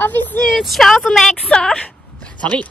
Oh, wie süß. Ich war auch so eine Echse. Sorry.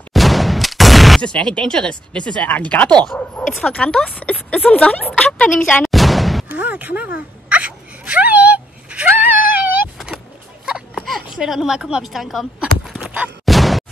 This is very dangerous. This is an alligator. It's for Grandos? Ist, ist umsonst? Ah, dann nehme ich eine. Ah, Kamera. Ah, hi. Hi. Ich will doch nur mal gucken, ob ich dran komme.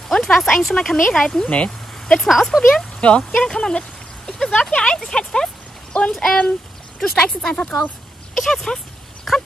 Und, warst du eigentlich schon mal Kamelreiten? Nee. Willst du mal ausprobieren? Ja. Ja, dann komm mal mit. Ich besorge dir eins, ich halte fest. Und, ähm, du steigst jetzt einfach drauf. Ich halte fest. Komm.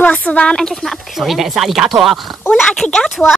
Boah, ist so warm. Endlich mal abkühlen. Sorry, der ist Alligator. Ohne Aggregator.